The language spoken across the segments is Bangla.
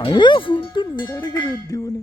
আমি ফুলটু মেরে রেখে দুধ দিব না।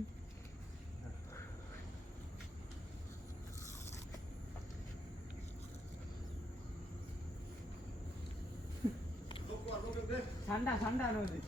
ঠান্ডা ঠান্ডা নদী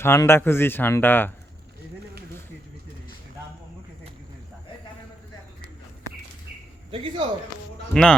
ঠান্ডা খুঁজি ঠান্ডা। না।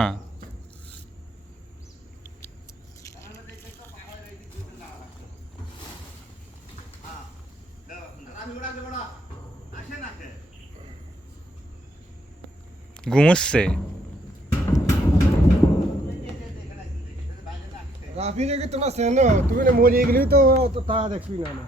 ঘুমুচ্ছে। রাফি রেখে তোমরা সেন তুমি না মরিয়ে গেলেই তো তো তা দেখবি না না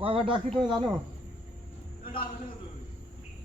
কয়বার ডাকছি তুমি জানো?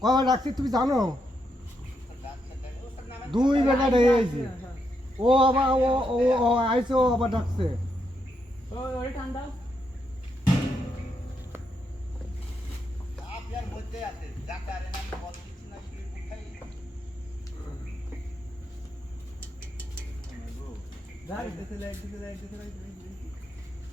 কয়বার ডাকছি তুমি জানো? দুই বেলা ডেকেছি ও আবার ও ও ও আইসে ও আবার ডাকছে।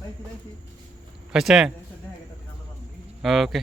ওই ওই ঠান্ডা হয়েছে? ওকে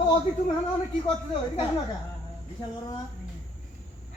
তো অতি তুমি হানা হানা কি করছ এদিকে আসো না বিশাল বড় না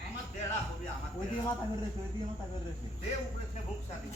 আমার দেড়া হবে আমার ওইদিকে মাথা করে রয়েছে ওইদিকে মাথা করে রয়েছে দে উপরে সে ভুক সাথে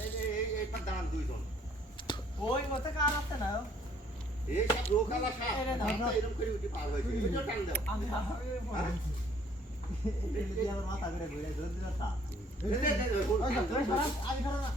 এই এই এই এই পার দাঁড়ান দুইজন ওই মতো কার আসছে না এই সব লোকালা সাপ এরকম করে উঠে পার হয়েছে ওইটা টান দাও আমি আমার মাথা করে ঘুরে ধরে দিল তা দে, দে, দে, দে, ভুল, ভুল, ভুল, ভুল। আগে খারাপ না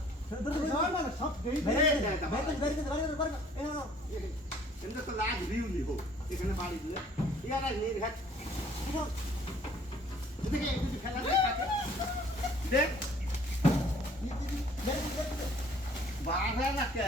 বাধা না কে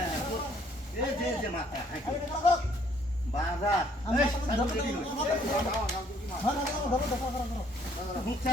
এই যে যে মাথা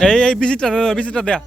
এই এই বিচিটা বিচিটা দেয়া।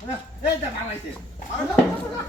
হ্যাঁ, দাঁড়াইছে না?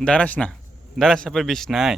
দাঁড়াস না দাঁড়াস সাপের বিষ নাই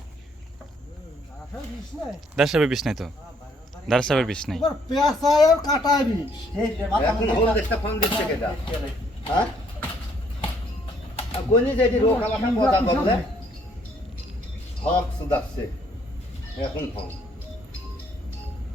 দাঁড়া সাপে বিষ নাই তো? দাঁড়াস সাপের বিষ নাই। তোমার পেঁচায় আর কাটায় বিষ। এই যে মাথা এখন হল দেশটা ফোন দিচ্ছে কেটা? হ্যাঁ?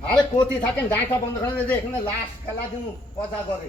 আর কতি থাকেন বন্ধ যে এখানে লাশ খেলা দিন কথা করে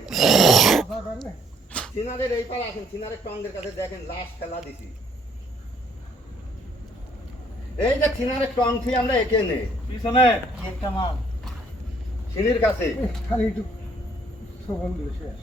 সিনারের এই পালা আছেন সিনারের টঙ্গের কাছে দেখেন লাশ খেলা দিছি। এই যে সিনারের টং থেকে আমরা একে নে। পিছনে একটা মাল? সিনির কাছে। খালি একটু সবল দিয়ে শেষ।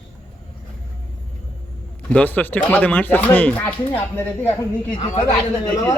দোস্ত ঠিক মতে মারছিস নি? আপনার এদিকে এখন দিতে হবে দেখি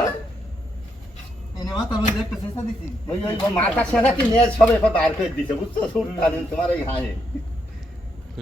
এনে মাথার মধ্যে একটা শেষা দিছি। ওই ওই ওই মাথা ছেঁড়া কি নেজ সব এবার বার করে দিছে বুঝছ? সুট টানেন তোমার এই হাঁয়ে।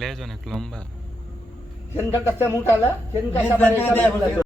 লেজ অনেক লম্বা। মুটালা